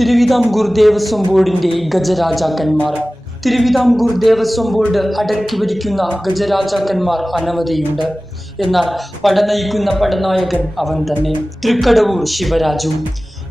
തിരുവിതാംകൂർ ദേവസ്വം ബോർഡിന്റെ ഗജരാജാക്കന്മാർ. തിരുവിതാംകൂർ ദേവസ്വം ബോർഡ് അടക്കി ഭരിക്കുന്ന ഗജരാജാക്കന്മാർ അനവധിയുണ്ട്. എന്നാൽ പടനയിക്കുന്ന പടനായകൻ അവൻ തന്നെ. തൃക്കടവൂർ ശിവരാജു.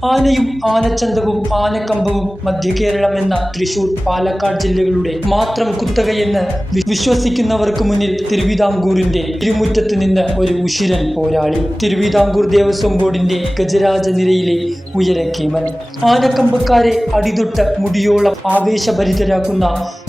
ആനയും ആനച്ചന്തവും ആനക്കമ്പവും മധ്യകേരളം എന്ന തൃശൂർ പാലക്കാട് ജില്ലകളുടെ മാത്രം കുത്തകയെന്ന് വിശ്വസിക്കുന്നവർക്ക് മുന്നിൽ തിരുവിതാംകൂറിന്റെ തിരുമുറ്റത്ത് നിന്ന് ഒരു ഉശിരൻ പോരാളി. തിരുവിതാംകൂർ ദേവസ്വം ബോർഡിന്റെ ഗജരാജ നിരയിലെ ഉയരക്കേമൻ ആനക്കമ്പക്കാരെ അടിതൊട്ട് മുടിയോളം ആവേശഭരിതരാക്കുന്ന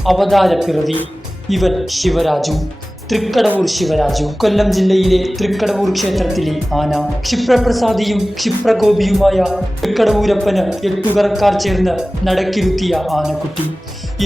അവതാര പിറവി ഇവൻ ശിവരാജു. തൃക്കടവൂർ ശിവരാജു. കൊല്ലം ജില്ലയിലെ തൃക്കടവൂർ ക്ഷേത്രത്തിലെ ആന. ക്ഷിപ്രപ്രസാദിയും ക്ഷിപ്രഗോപിയുമായ തൃക്കടവൂരപ്പന് എട്ടുകറക്കാർ ചേർന്ന് നടക്കിരുത്തിയ ആനക്കുട്ടി.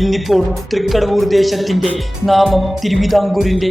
ഇന്നിപ്പോൾ തൃക്കടവൂർ ദേശത്തിന്റെ നാമം തിരുവിതാംകൂറിന്റെ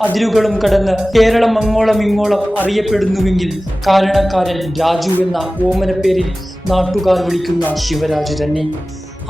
അതിരുകളും കടന്ന് കേരളം അങ്ങോളം ഇങ്ങോളം അറിയപ്പെടുന്നുവെങ്കിൽ കാരണക്കാരൻ രാജു എന്ന ഓമനപ്പേരിൽ നാട്ടുകാർ വിളിക്കുന്ന ശിവരാജു തന്നെ.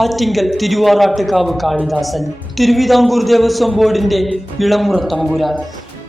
ആറ്റിങ്കൽ തിരുവാറാട്ടുകാവ് കാളിദാസൻ തിരുവിതാംകൂർ ദേവസ്വം ബോർഡിന്റെ ഇളമുറ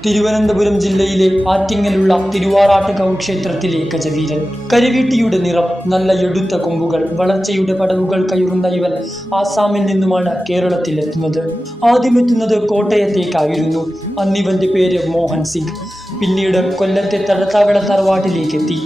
തിരുവനന്തപുരം ജില്ലയിലെ ആറ്റിങ്ങലുള്ള തിരുവാറാട്ടുകാവ് ക്ഷേത്രത്തിലെ ഗജവീരൻ. കരിവീട്ടിയുടെ നിറം നല്ല എടുത്ത കൊമ്പുകൾ വളർച്ചയുടെ പടവുകൾ കയറുന്ന ഇവൻ ആസാമിൽ നിന്നുമാണ് കേരളത്തിലെത്തുന്നത്. ആദ്യമെത്തുന്നത് കോട്ടയത്തേക്കായിരുന്നു. അന്നിവന്റെ പേര് മോഹൻ സിംഗ്. പിന്നീട് കൊല്ലത്തെ തടത്താവിള തറവാട്ടിലേക്ക് എത്തി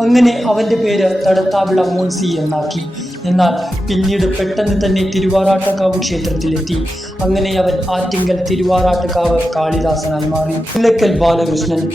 അങ്ങനെ അവന്റെ പേര് തടത്താവിള മോൻസി എന്നാക്കി. എന്നാൽ പിന്നീട് പെട്ടെന്ന് തന്നെ തിരുവാറാട്ടക്കാവ് ക്ഷേത്രത്തിലെത്തി. അങ്ങനെ അവൻ ആറ്റിങ്കൽ തിരുവാറാട്ടക്കാവ് കാളിദാസനായി മാറി. മുല്ലക്കൽ ബാലകൃഷ്ണൻ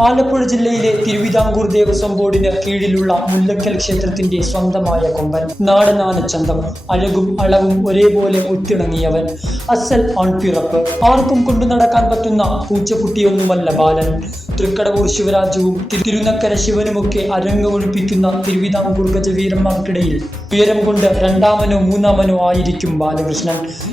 ആലപ്പുഴ ജില്ലയിലെ തിരുവിതാംകൂർ ദേവസ്വം ബോർഡിന് കീഴിലുള്ള മുല്ലക്കൽ ക്ഷേത്രത്തിന്റെ സ്വന്തമായ കൊമ്പൻ. നാടനാന ചന്തം. അഴകും അളവും ഒരേപോലെ ഒത്തിണങ്ങിയവൻ. അസൽ ആൺപിറപ്പ്. ആർക്കും കൊണ്ടു നടക്കാൻ പറ്റുന്ന പൂച്ചക്കുട്ടിയൊന്നുമല്ല ബാലൻ. തൃക്കടവൂർ ശിവരാജുവും തിരുനക്കര ശിവനുമൊക്കെ അരങ്ങൊഴിപ്പിക്കുന്ന തിരുവിതാംകൂർ ഗജവീരന്മാർക്കിടയിൽ ഉയരം കൊണ്ട് രണ്ടാമനോ മൂന്നാമനോ ആയിരിക്കും ബാലകൃഷ്ണൻ.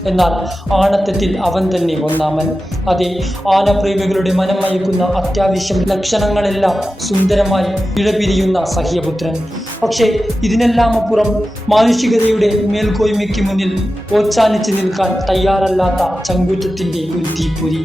എന്നാൽ ആണത്തത്തിൽ അവൻ തന്നെ ഒന്നാമൻ. അതെ ആനപ്രേമികളുടെ മനം മയക്കുന്ന അത്യാവശ്യം ലക്ഷണങ്ങളെല്ലാം സുന്ദരമായി ഇഴപിരിയുന്ന സഹ്യപുത്രൻ. പക്ഷേ ഇതിനെല്ലാം അപ്പുറം മാനുഷികതയുടെ മേൽക്കോയ്മയ്ക്ക് മുന്നിൽ ഓച്ചാനിച്ച് നിൽക്കാൻ തയ്യാറല്ലാത്ത ചങ്കൂറ്റത്തിന്റെ ഒരു തീപ്പൊരി.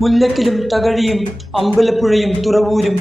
മുല്ലക്കിലും തകഴിയും അമ്പലപ്പുഴയും തുറവൂരും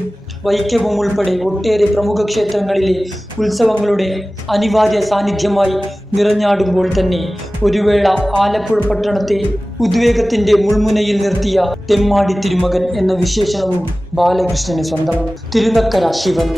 വൈക്കവും ഉൾപ്പെടെ ഒട്ടേറെ പ്രമുഖ ക്ഷേത്രങ്ങളിലെ ഉത്സവങ്ങളുടെ അനിവാര്യ സാന്നിധ്യമായി നിറഞ്ഞാടുമ്പോൾ തന്നെ ഒരുവേള ആലപ്പുഴ പട്ടണത്തെ ഉദ്വേഗത്തിന്റെ മുൾമുനയിൽ നിർത്തിയ തെമ്മാടി തിരുമകൻ എന്ന വിശേഷണവും ബാലകൃഷ്ണന് സ്വന്തം. തിരുനക്കര ശിവൻ.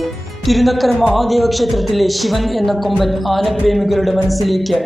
തിരുനക്കര മഹാദേവ ക്ഷേത്രത്തിലെ ശിവൻ എന്ന കൊമ്പൻ ആനപ്രേമികളുടെ മനസ്സിലേക്ക്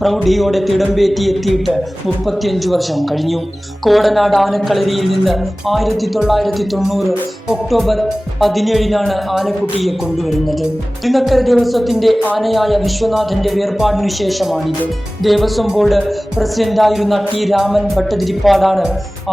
പ്രൗഢിയോടെ തിടമ്പേറ്റി എത്തിയിട്ട് മുപ്പത്തിയഞ്ചു വർഷം കഴിഞ്ഞു. കോടനാട് ആനക്കളരിയിൽ നിന്ന് ആയിരത്തി തൊള്ളായിരത്തി തൊണ്ണൂറ് ഒക്ടോബർ പതിനേഴിനാണ് ആനക്കുട്ടിയെ കൊണ്ടുവരുന്നത്. തിരുനക്കര ദേവസ്വത്തിന്റെ ആനയായ വിശ്വനാഥന്റെ വേർപാടിനു ശേഷമാണിത്. ദേവസ്വം ബോർഡ് പ്രസിഡന്റായിരുന്ന ടി രാമൻ ഭട്ടതിരിപ്പാടാണ്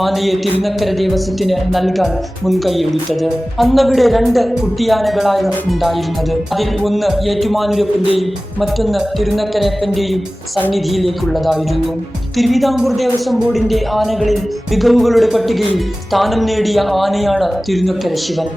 ആനയെ തിരുനക്കര ദേവസ്വത്തിന് നൽകാൻ മുൻകൈയെടുത്തത്. അന്നവിടെ രണ്ട് കുട്ടിയാനകളാണ് ഉണ്ടായിരുന്നത്. അതിൽ ഒന്ന് ഏറ്റുമാനൂരപ്പന്റെയും മറ്റൊന്ന് തിരുനക്കരപ്പന്റെയും സന്നിധിയിലേക്കുള്ളതായിരുന്നു. തിരുവിതാംകൂർ ദേവസ്വം ബോർഡിന്റെ ആനകളിൽ മികവുകളുടെ പട്ടികയിൽ സ്ഥാനം നേടിയ ആനയാണ് തിരുനക്കര ശിവൻ.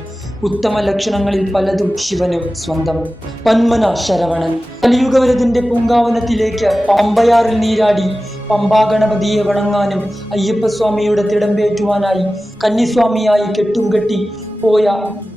ഉത്തമ ലക്ഷണങ്ങളിൽ പലതും ശിവനും സ്വന്തം. പന്മന ശരവണൻ. കലിയുഗവരതിന്റെ പൂങ്കാവനത്തിലേക്ക് പമ്പയാറിൽ നീരാടി പമ്പാഗണപതിയെ വണങ്ങാനും അയ്യപ്പസ്വാമിയുടെ തിടമ്പേറ്റുവാനായി കന്നിസ്വാമിയായി കെട്ടും കെട്ടി പോയ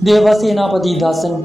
ദേവസേനാപതി ദാസൻ.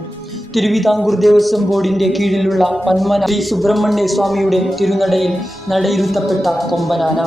തിരുവിതാംകൂർ ദേവസ്വം ബോർഡിന്റെ കീഴിലുള്ള പന്മന ശ്രീ സുബ്രഹ്മണ്യ സ്വാമിയുടെ തിരുനടയിൽ നടയിരുത്തപ്പെട്ട കൊമ്പനാന.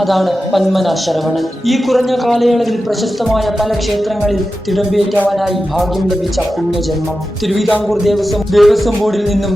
അതാണ് പന്മന ശ്രവണൻ ഈ കുറഞ്ഞ കാലയളവിൽ പ്രശസ്തമായ പല ക്ഷേത്രങ്ങളിൽ തിടമ്പേറ്റവാനായി ഭാഗ്യം ലഭിച്ച പുണ്യജന്മം. തിരുവിതാംകൂർ ദേവസ്വം ദേവസ്വം ബോർഡിൽ നിന്നും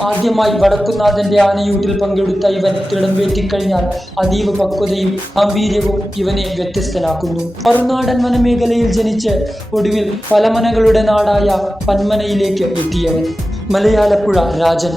ആദ്യമായി വടക്കുന്നാഥന്റെ ആനയൂട്ടിൽ പങ്കെടുത്ത ഇവൻ തിടമ്പേറ്റിക്കഴിഞ്ഞാൽ അതീവ പക്വതയും ഗാംഭീര്യവും ഇവനെ വ്യത്യസ്തനാക്കുന്നു. മറുനാടൻ വനമേഖലയിൽ ജനിച്ച് ഒടുവിൽ പലമനകളുടെ നാടായ പന്മനയിലേക്ക് എത്തിയവൻ. മലയാലപ്പുഴ രാജൻ.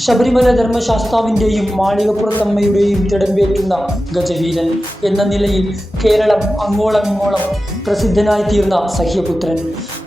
ശബരിമല ധർമ്മശാസ്താവിന്റെയും മാളികപ്പുറത്തമ്മയുടെയും തിടമ്പേറ്റുന്ന ഗജവീരൻ എന്ന നിലയിൽ കേരളം അങ്ങോളം ഇങ്ങോളം പ്രസിദ്ധനായി തീർന്ന സഹ്യപുത്രൻ.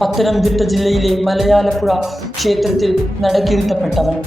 പത്തനംതിട്ട ജില്ലയിലെ മലയാലപ്പുഴ ക്ഷേത്രത്തിൽ നടക്കിരുത്തപ്പെട്ടവൻ.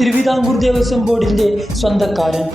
തിരുവിതാംകൂർ ദേവസ്വം ബോർഡിന്റെ സ്വന്തക്കാരൻ.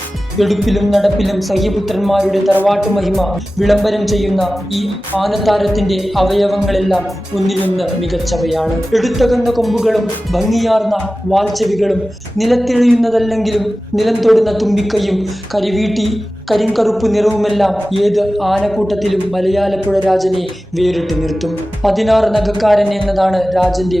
എടുപ്പിലും നടപ്പിലും സഹ്യപുത്രന്മാരുടെ തറവാട്ടു മഹിമ വിളംബരം ചെയ്യുന്ന ഈ ആനത്താരത്തിന്റെ അവയവങ്ങളെല്ലാം ഒന്നിനൊന്ന് മികച്ചവയാണ്. എടുത്തകന്ന കൊമ്പുകളും ഭംഗിയാർന്ന വാൽച്ചെവികളും നിലത്തെഴിയുന്നതല്ലെങ്കിലും നിലം തൊടുന്ന തുമ്പിക്കൈയും കരിവീട്ടി കരിങ്കറുപ്പ് നിറവുമെല്ലാം ഏത് ആനക്കൂട്ടത്തിലും മലയാളപ്പുഴ രാജനെ വേറിട്ട് നിർത്തും. പതിനാറ് നഗക്കാരൻ എന്നതാണ് രാജന്റെ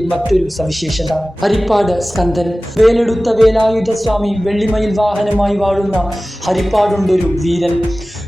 മറ്റൊരു സവിശേഷത. ഹരിപ്പാട് സ്കന്ദൻ വേലെടുത്ത വേലായുധ സ്വാമി വെള്ളിമയിൽ വാഹനമായി വാഴുന്ന ഹരിപ്പാടുണ്ടൊരു വീരൻ.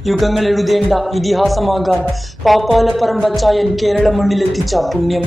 യുഗങ്ങൾ എഴുതേണ്ട ഇതിഹാസമാകാൻ പാപ്പാലപ്പറമ്പച്ചായൻ കേരള മണ്ണിലെത്തിച്ച പുണ്യം.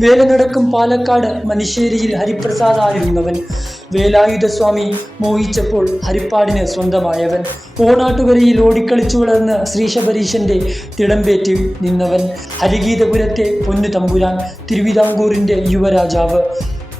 വേല നടക്കും പാലക്കാട് മനുശ്ശേരിയിൽ ഹരിപ്രസാദായിരുന്നവൻ. വേലായുധസ്വാമി മോഹിച്ചപ്പോൾ ഹരിപ്പാടിന് സ്വന്തമായവൻ. ഓണാട്ടുകരയിൽ ഓടിക്കളിച്ചു വളർന്ന് ശ്രീശബരീശന്റെ തിടമ്പേറ്റ് നിന്നവൻ. ഹരിഗീതപുരത്തെ പൊന്നു തമ്പുരാൻ തിരുവിതാംകൂറിന്റെ യുവരാജാവ്.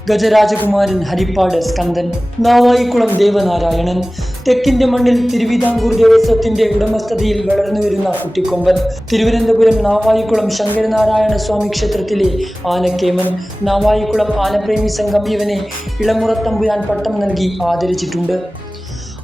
ഗജരാജകുമാരൻ ഹരിപ്പാട് സ്കന്ദൻ നാവായിക്കുളം ദേവനാരായണൻ തെക്കിന്റെ മണ്ണിൽ തിരുവിതാംകൂർ ദേവസ്വത്തിന്റെ ഉടമസ്ഥതയിൽ വളർന്നു വരുന്ന കുട്ടിക്കൊമ്പൻ തിരുവനന്തപുരം നാവായിക്കുളം ശങ്കരനാരായണ സ്വാമി ക്ഷേത്രത്തിലെ ആനക്കേമൻ നാവായിക്കുളം ആനപ്രേമി സംഘം ഇവനെ ഇളമുറത്തമ്പുരാൻ പട്ടം നൽകി ആദരിച്ചിട്ടുണ്ട്.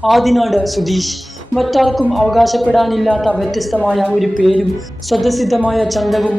ആദിനാട് സുധീഷ് മറ്റാർക്കും അവകാശപ്പെടാനില്ലാത്ത വ്യത്യസ്തമായ ഒരു പേരും സ്വതസിദ്ധമായ ചന്തവും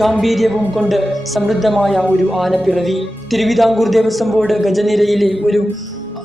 ഗാംഭീര്യവും കൊണ്ട് സമൃദ്ധമായ ഒരു ആനപ്പിറവി. തിരുവിതാംകൂർ ദേവസ്വം ബോർഡ് ഗജനിരയിലെ ഒരു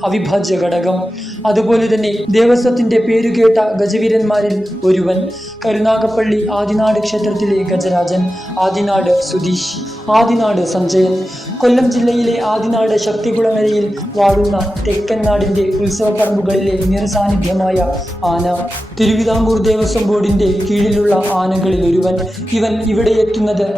അവിഭാജ്യ ഘടകം. അതുപോലെ തന്നെ ദേവസ്വത്തിന്റെ പേരുകേട്ട ഗജവീരന്മാരിൽ ഒരുവൻ കരുനാഗപ്പള്ളി ആദിനാട് ക്ഷേത്രത്തിലെ ഗജരാജൻ ആദിനാട് സുധീഷ് ആദിനാട് സഞ്ജയൻ. കൊല്ലം ജില്ലയിലെ ആദിനാട് ശക്തികുളങ്ങരയിൽ വാഴുന്ന തെക്കൻ നാടിന്റെ ഉത്സവപ്പറമ്പുകളിലെ നിറസാന്നിധ്യമായ ആന. തിരുവിതാംകൂർ ദേവസ്വം ബോർഡിന്റെ കീഴിലുള്ള ആനകളിൽ ഒരുവൻ. ഇവൻ ഇവിടെ എത്തുന്നത്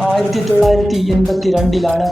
ആയിരത്തി തൊള്ളായിരത്തി എൺപത്തി രണ്ടിലാണ്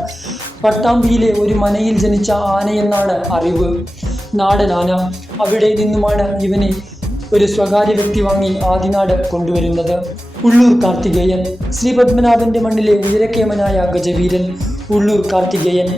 പട്ടാമ്പിയിലെ ഒരു മനയിൽ ജനിച്ച ആനയെന്നാണ് അറിവ്. നാടൻ ആന അവിടെ നിന്നുമാണ് ഇവനെ ഒരു സ്വകാര്യ വ്യക്തി വാങ്ങി ആദിനാട് കൊണ്ടുവരുന്നത്. ഉള്ളൂർ കാർത്തികേയൻ ശ്രീപത്മനാഭന്റെ മണ്ണിലെ ഉയരക്കേമനായ ഗജവീരൻ ഉള്ളൂർ കാർത്തികേയൻ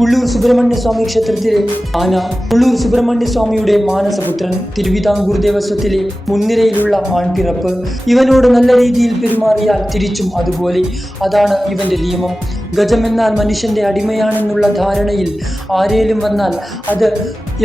ഉള്ളൂർ സുബ്രഹ്മണ്യ സ്വാമി ക്ഷേത്രത്തിലെ ആന ഉള്ളൂർ സുബ്രഹ്മണ്യ സ്വാമിയുടെ മാനസപുത്രൻ തിരുവിതാംകൂർ ദേവസ്വത്തിലെ മുൻനിരയിലുള്ള ആൺപിറപ്പ്. ഇവനോട് നല്ല രീതിയിൽ പെരുമാറിയാൽ തിരിച്ചും അതുപോലെ. അതാണ് ഇവന്റെ നിയമം. ഗജം എന്നാൽ മനുഷ്യന്റെ അടിമയാണെന്നുള്ള ധാരണയിൽ ആരേലും വന്നാൽ അത്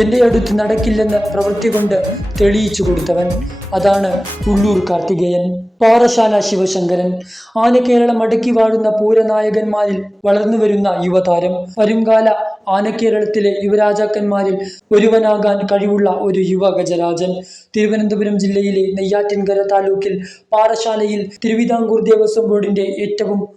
എന്റെ അടുത്ത് നടക്കില്ലെന്ന് പ്രവൃത്തി കൊണ്ട് തെളിയിച്ചു കൊടുത്തവൻ. അതാണ് ഉള്ളൂർ കാർത്തികേയൻ. പാറശാല ശിവശങ്കരൻ. ആന കേരളം അടക്കി വാഴുന്ന പൂരനായകന്മാരിൽ വളർന്നു വരുന്ന യുവതാരം. വരുംകാല ആനക്കേരളത്തിലെ യുവരാജാക്കന്മാരിൽ ഒരുവനാകാൻ കഴിവുള്ള ഒരു യുവ ഗജരാജൻ തിരുവനന്തപുരം ജില്ലയിലെ നെയ്യാറ്റിൻകര താലൂക്കിൽ പാറശാലയിൽ തിരുവിതാംകൂർ ദേവസ്വം ബോർഡിന്റെ ഏറ്റവും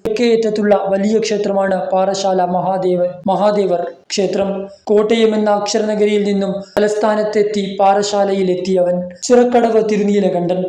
തെക്കേയറ്റത്തുള്ള വലിയ ക്ഷേത്രമാണ് പാറശാല മഹാദേവൻ മഹാദേവർ ക്ഷേത്രം. കോട്ടയം എന്ന അക്ഷരനഗരിയിൽ നിന്നും തലസ്ഥാനത്തെത്തി പാറശാലയിൽ എത്തിയവൻ ചിറക്കടവ് തിരുനീലകണ്ഠൻ.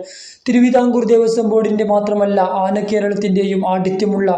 തിരുവിതാംകൂർ ദേവസ്വം ബോർഡിന്റെ മാത്രമല്ല ആനക്കേരളത്തിന്റെയും ആഠിത്യമുള്ള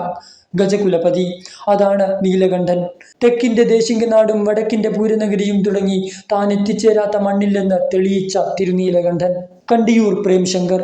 ഗജകുലപതി. അതാണ് നീലകണ്ഠൻ. തെക്കിന്റെ ദേശിംഗനാടും വടക്കിന്റെ പൂരനഗരിയും തുടങ്ങി താൻ എത്തിച്ചേരാത്ത മണ്ണില്ലെന്ന് തെളിയിച്ച തിരുനീലകണ്ഠൻ. കണ്ടിയൂർ പ്രേംശങ്കർ.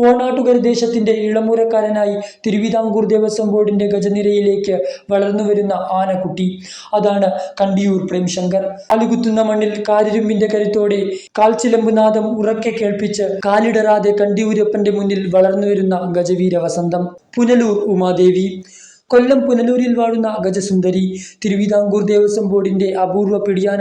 ഓണാട്ടുകർ ദേശത്തിന്റെ ഇളമുറക്കാരനായി തിരുവിതാംകൂർ ദേവസ്വം ബോർഡിന്റെ ഗജനിരയിലേക്ക് വളർന്നു വരുന്ന ആനക്കുട്ടി. അതാണ് കണ്ടിയൂർ പ്രേംശങ്കർ. അലുകുത്തുന്ന മണ്ണിൽ കാരിരുമ്പിന്റെ കരുത്തോടെ കാൽച്ചിലമ്പുനാദം ഉറക്കെ കേൾപ്പിച്ച് കാലിടറാതെ കണ്ടിയൂരപ്പന്റെ മുന്നിൽ വളർന്നു വരുന്ന ഗജവീര വസന്തം പുനലൂർ ഉമാദേവി. കൊല്ലം പുനലൂരിൽ വാഴുന്ന അഗജസുന്ദരി തിരുവിതാംകൂർ ദേവസ്വം ബോർഡിന്റെ അപൂർവ പിടിയാന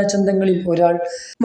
ചന്തങ്ങളിൽ ഒരാൾ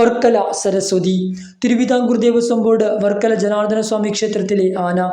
വർക്കല സരസ്വതി. തിരുവിതാംകൂർ ദേവസ്വം ബോർഡ് വർക്കല ജനാർദ്ദന സ്വാമി ക്ഷേത്രത്തിലെ ആന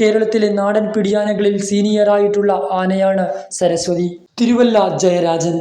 കേരളത്തിലെ നാടൻ പിടിയാനകളിൽ സീനിയറായിട്ടുള്ള ആനയാണ് സരസ്വതി. തിരുവല്ല ജയരാജൻ.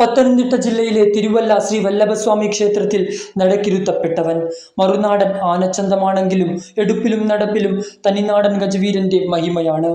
പത്തനംതിട്ട ജില്ലയിലെ തിരുവല്ല ശ്രീ വല്ലഭസ്വാമി ക്ഷേത്രത്തിൽ നടക്കിരുത്തപ്പെട്ടവൻ. മറുനാടൻ ആനച്ചന്തമാണെങ്കിലും എടുപ്പിലും നടപ്പിലും തനിനാടൻ ഗജവീരന്റെ മഹിമയാണ്.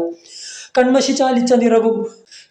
കൺമശി ചാലിച്ച നിറവും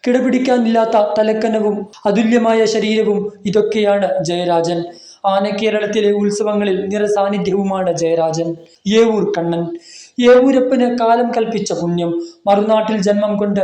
കിടപിടിക്കാനില്ലാത്ത തലക്കനവും അതുല്യമായ ശരീരവും ഇതൊക്കെയാണ് ജയരാജൻ. ആന കേരളത്തിലെ ഉത്സവങ്ങളിൽ നിറസാന്നിധ്യവുമാണ് ജയരാജൻ. ഏവൂർ കണ്ണൻ. ഏവൂരപ്പന് കാലം കൽപ്പിച്ച പുണ്യം മറുനാട്ടിൽ ജന്മം കൊണ്ട്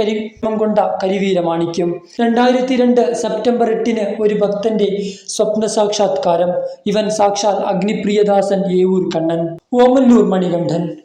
കരി കൊണ്ട കൊണ്ട കരിവീരമാണിക്യം രണ്ടായിരത്തി രണ്ട് സെപ്റ്റംബർ എട്ടിന് ഒരു ഭക്തന്റെ സ്വപ്ന സാക്ഷാത്കാരം. ഇവൻ സാക്ഷാൽ അഗ്നിപ്രിയദാസൻ ഏവൂർ കണ്ണൻ. ഓമല്ലൂർ മണികണ്ഠൻ.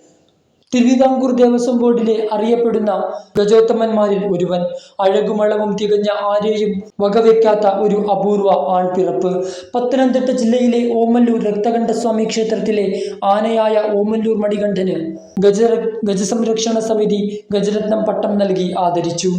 തിരുവിതാംകൂർ ദേവസ്വം ബോർഡിലെ അറിയപ്പെടുന്ന ഗജോത്തമന്മാരിൽ ഒരുവൻ. അഴകുമളവും തികഞ്ഞ ആരെയും വകവെക്കാത്ത ഒരു അപൂർവ ആൺപിറപ്പ്. പത്തനംതിട്ട ജില്ലയിലെ ഓമല്ലൂർ രക്തകണ്ഠസ്വാമി ക്ഷേത്രത്തിലെ ആനയായ ഓമല്ലൂർ മണികണ്ഠന് ഗജ ഗജസംരക്ഷണ സമിതി ഗജരത്നം പട്ടം നൽകി ആദരിച്ചു.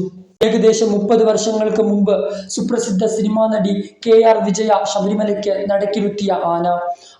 ഏകദേശം മുപ്പത് വർഷങ്ങൾക്ക് മുമ്പ് സുപ്രസിദ്ധ സിനിമാ നടി കെ ആർ വിജയ ശബരിമലയ്ക്ക് നടക്കിരുത്തിയ ആന.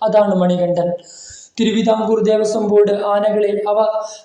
അതാണ് മണികണ്ഠൻ. തിരുവിതാംകൂർ ദേവസ്വം ബോർഡ് ആനകളെ അവ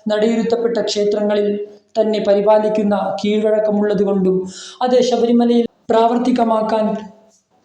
നടയിരുത്തപ്പെട്ട ക്ഷേത്രങ്ങളിൽ തന്നെ പരിപാലിക്കുന്ന കീഴ്വഴക്കമുള്ളതുകൊണ്ടും അത് ശബരിമലയിൽ പ്രാവർത്തികമാക്കാൻ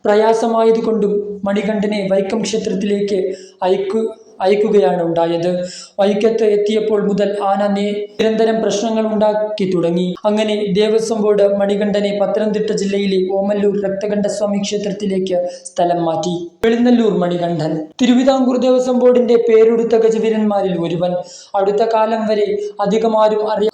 പ്രയാസമായതുകൊണ്ടും മണികണ്ഠനെ വൈക്കം ക്ഷേത്രത്തിലേക്ക് അയക്കു അയക്കുകയാണ് ഉണ്ടായത്. വൈക്കത്ത് എത്തിയപ്പോൾ മുതൽ ആന നിരന്തരം പ്രശ്നങ്ങൾ ഉണ്ടാക്കി തുടങ്ങി. അങ്ങനെ ദേവസ്വം ബോർഡ് മണികണ്ഠനെ പത്തനംതിട്ട ജില്ലയിലെ ഓമല്ലൂർ രക്തകണ്ഠസ്വാമി ക്ഷേത്രത്തിലേക്ക് സ്ഥലം മാറ്റി. വെളിനല്ലൂർ മണികണ്ഠൻ. തിരുവിതാംകൂർ ദേവസ്വം ബോർഡിന്റെ പേരെടുത്ത ഗജവീരന്മാരിൽ ഒരുവൻ. അടുത്ത കാലം വരെ അധികമാരും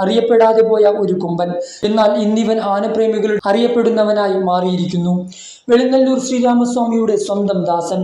അറിയപ്പെടാതെ പോയ ഒരു കുമ്പൻ. എന്നാൽ ഇന്നിവൻ ആനപ്രേമികൾ അറിയപ്പെടുന്നവനായി മാറിയിരിക്കുന്നു. വെളിനല്ലൂർ ശ്രീരാമസ്വാമിയുടെ സ്വന്തം ദാസൻ.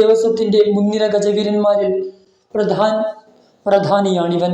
ദേവസ്വത്തിന്റെ മുൻനിര ഗജവീരന്മാരിൽ പ്രധാൻ പ്രധാനിയാണിവൻ.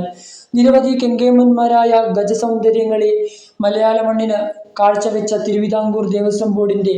നിരവധി കെങ്കേമന്മാരായ ഗജസൗന്ദര്യങ്ങളെ മലയാള മണ്ണിന് കാഴ്ചവെച്ച തിരുവിതാംകൂർ ദേവസ്വം ബോർഡിന്റെ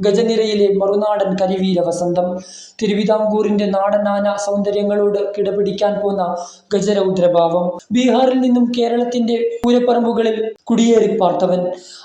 ഗജനിരയിലെ മറുനാടൻ കരിവീര വസന്തം. തിരുവിതാംകൂറിന്റെ നാടൻ ആന സൗന്ദര്യങ്ങളോട് കിടപിടിക്കാൻ പോന്ന ഗജരൗദ്രഭാവം. ബീഹാറിൽ നിന്നും കേരളത്തിന്റെ പൂരപ്പറമ്പുകളിൽ കുടിയേറി പാർത്തവൻ.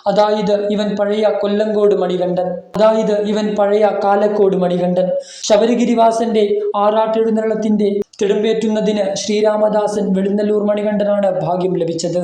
അതായത് ഇവൻ പഴയ കൊല്ലങ്കോട് മണികണ്ഠൻ. അതായത് ഇവൻ പഴയ കാലക്കോട് മണികണ്ഠൻ. ശബരിഗിരിവാസന്റെ ആറാട്ടെഴുന്നള്ളത്തിന്റെ തിടമ്പേറ്റുന്നതിന് ശ്രീരാമദാസൻ വെളുന്നല്ലൂർ മണികണ്ഠനാണ് ഭാഗ്യം ലഭിച്ചത്.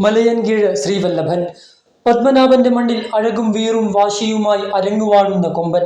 മലയൻകീഴ് ശ്രീവല്ലഭൻ. പത്മനാഭന്റെ മണ്ണിൽ അഴകും വീറും വാശിയുമായി അരങ്ങുവാണുന്ന കൊമ്പൻ.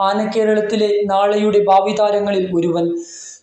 ആനക്കേരളത്തിലെ നാളെയുടെ ഭാവി താരങ്ങളിൽ ഒരുവൻ.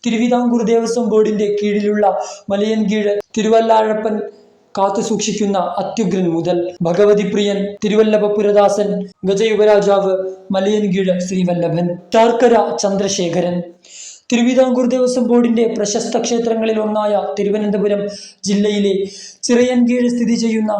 തിരുവിതാംകൂർ ദേവസ്വം ബോർഡിന്റെ കീഴിലുള്ള മലയൻകീഴ് തിരുവല്ലാഴപ്പൻ കാത്തു സൂക്ഷിക്കുന്ന അത്യുഗ്രൻ മുതൽ. ഭഗവതി പ്രിയൻ തിരുവല്ലഭപുരദാസൻ ഗജയുപരാജാവ് മലയൻകീഴ് ശ്രീവല്ലഭൻ. ചാർക്കര ചന്ദ്രശേഖരൻ. തിരുവിതാംകൂർ ദേവസ്വം ബോർഡിന്റെ പ്രശസ്ത ക്ഷേത്രങ്ങളിൽ ഒന്നായ തിരുവനന്തപുരം ജില്ലയിലെ ചിറയൻകീഴ് സ്ഥിതി ചെയ്യുന്ന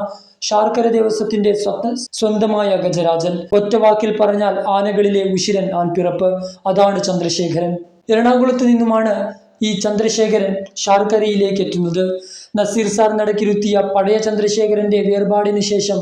ശാർക്കര ദേവസ്വത്തിന്റെ സ്വത്ത സ്വന്തമായ ഗജരാജൻ. ഒറ്റവാക്കിൽ പറഞ്ഞാൽ ആനകളിലെ ഉശിരൻ ആൺപിറപ്പ്. അതാണ് ചന്ദ്രശേഖരൻ. എറണാകുളത്ത് നിന്നുമാണ് ഈ ചന്ദ്രശേഖരൻ ശാർക്കരയിലേക്ക് എത്തുന്നത്. നസീർ സാർ നടക്കിരുത്തിയ പഴയ ചന്ദ്രശേഖരന്റെ വേർപാടിന് ശേഷം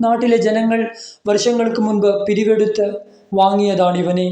നാട്ടിലെ ജനങ്ങൾ വർഷങ്ങൾക്ക് മുൻപ് പിരിവെടുത്ത് വാങ്ങിയതാണിവനെ.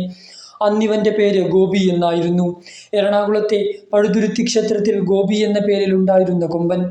അന്നിവന്റെ പേര് ഗോപി എന്നായിരുന്നു. എറണാകുളത്തെ പഴുതുരുത്തി ക്ഷേത്രത്തിൽ ഗോപി എന്ന പേരിൽ ഉണ്ടായിരുന്ന കൊമ്പൻ.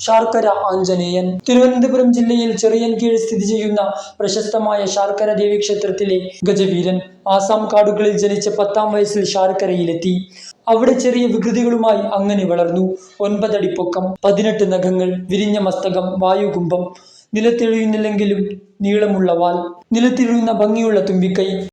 ശാർക്കര ആഞ്ജനേയൻ. തിരുവനന്തപുരം ജില്ലയിൽ ചെറിയൻ ചെറിയൻകീഴ് സ്ഥിതി ചെയ്യുന്ന പ്രശസ്തമായ ശാർക്കര ദേവി ക്ഷേത്രത്തിലെ ഗജവീരൻ ആസാം കാടുകളിൽ ജനിച്ച പത്താം വയസ്സിൽ ശാർക്കരയിലെത്തി. അവിടെ ചെറിയ വികൃതികളുമായി അങ്ങനെ വളർന്നു. ഒൻപതടി പൊക്കം പതിനെട്ട് നഖങ്ങൾ വിരിഞ്ഞ മസ്തകം വായുകുംഭം. നിലത്തെഴുയുന്നില്ലെങ്കിലും നീളമുള്ള വാൽ. നിലത്തിഴുന്ന ഭംഗിയുള്ള തുമ്പിക്കൈ.